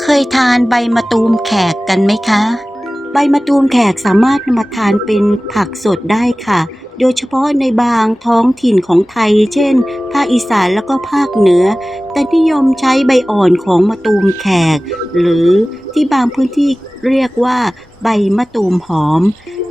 เคยทานใบมะตูมแขกกันไหมคะ ใบมะตูมแขกสามารถนำมาทานเป็นผักสดได้ค่ะ โดยเฉพาะในบางท้องถิ่นของไทย เช่น ภาคอีสานแล้วก็ภาคเหนือ แต่นิยมใช้ใบอ่อนของมะตูมแขก หรือที่บางพื้นที่เรียกว่า ใบมะตูมหอม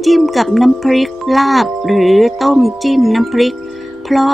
จิ้มกับน้ำพริกลาบ หรือต้มจิ้มน้ำพริก เพราะ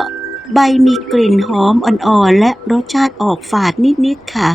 ใบมีกลิ่นหอมอ่อนๆ และรสชาติออกฝาดนิดๆ ค่ะ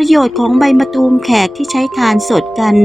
ประโยชน์ของใบมะตูมแขกที่ใช้ทานสดกัน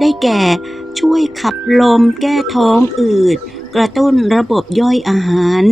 ได้แก่ช่วยขับลม แก้ท้องอืด กระตุ้นระบบย่อยอาหาร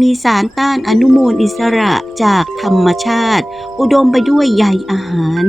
มีสารต้านอนุมูลอิสระจากธรรมชาติ อุดมไปด้วยใยอาหาร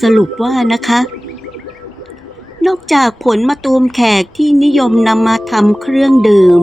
สรุปว่านะคะนอกจากผลมะตูมแขกที่นิยมนำมาทำเครื่องดื่ม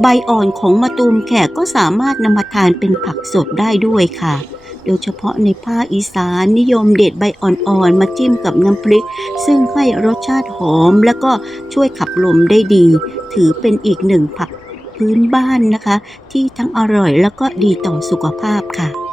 ใบอ่อนของมะตูมแขกก็สามารถนำมาทานเป็นผักสดได้ด้วยค่ะ โดยเฉพาะในภาคอีสานนิยมเด็ดใบอ่อนๆ มาจิ้มกับน้ำพริก ซึ่งให้รสชาติหอมแล้วก็ช่วยขับลมได้ดี ถือเป็นอีกหนึ่งผักพื้นบ้านนะคะ ที่ทั้งอร่อยแล้วก็ดีต่อสุขภาพค่ะ